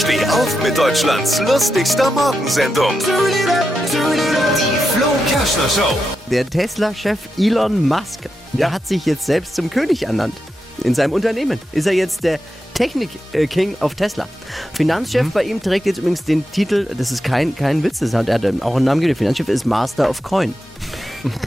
Steh auf mit Deutschlands lustigster Morgensendung. Die Flo Kerschner Show. Der Tesla-Chef Elon Musk der hat sich jetzt selbst zum König ernannt. In seinem Unternehmen ist er jetzt der Technik-King auf Tesla. Finanzchef bei ihm trägt jetzt übrigens den Titel, das ist kein, kein Witz, das hat er auch einen Namen gegeben. Finanzchef ist Master of Coin.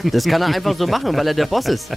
Das kann er einfach so machen, weil er der Boss ist.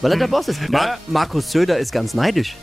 Weil er der Boss ist. Mar Markus Söder ist ganz neidisch.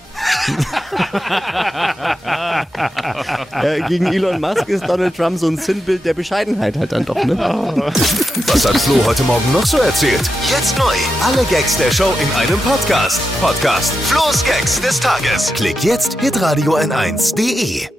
ja, gegen Elon Musk ist Donald Trump so ein Sinnbild der Bescheidenheit halt dann doch, ne? Was hat Flo heute Morgen noch so erzählt? Jetzt neu. Alle Gags der Show in einem Podcast. Podcast Flo's Gags des Tages. Klick jetzt hitradio n1.de.